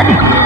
Adi.